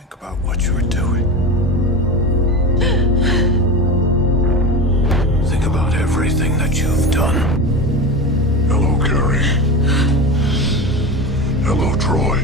Think about what you were doing. Think about everything that you've done. Hello, Carrie. Hello, Troy.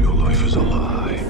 Your life is a lie.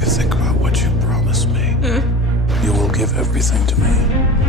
You think about what you promised me. Hmm? You will give everything to me.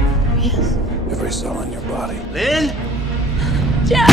Yes. Every cell in your body. Lynn? Jeff!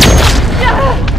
Jeff!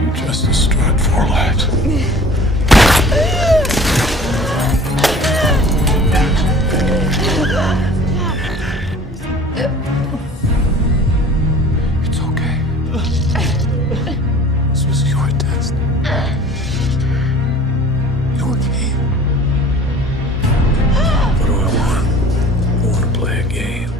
You just destroyed four lives.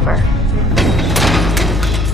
Over.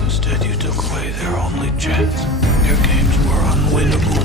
Instead, you took away their only chance. Your games were unwinnable.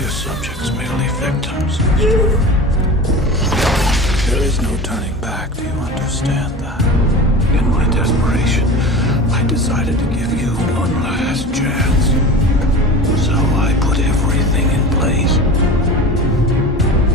Your subjects merely victims. There is no turning back. Do you understand that? In my desperation, I decided to give you one last chance. So I put everything in place.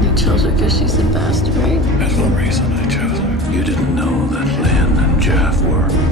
You chose her because she's the best, right? That's one reason I chose her. You didn't know that Lynn and Jeff were